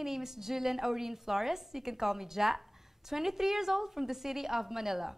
My name is Julian Aurine Flores. You can call me Ja. 23 years old from the city of Manila.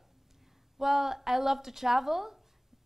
Well, I love to travel,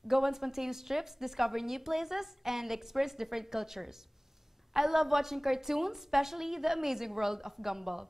go on spontaneous trips, discover new places, and experience different cultures. I love watching cartoons, especially The Amazing World of Gumball.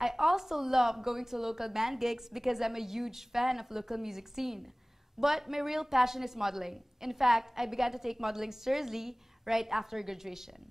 I also love going to local band gigs because I'm a huge fan of local music scene. But my real passion is modeling. In fact, I began to take modeling seriously right after graduation.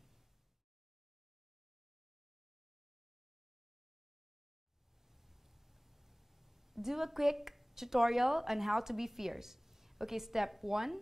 Do a quick tutorial on how to be fierce. Okay, step one,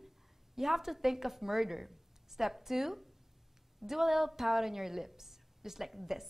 you have to think of murder. Step two, do a little pout on your lips, just like this.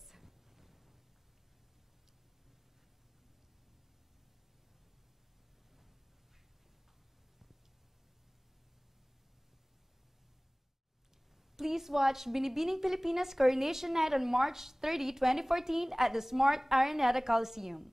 Please watch Binibining Pilipinas Coronation Night on March 30, 2014 at the Smart Araneta Coliseum.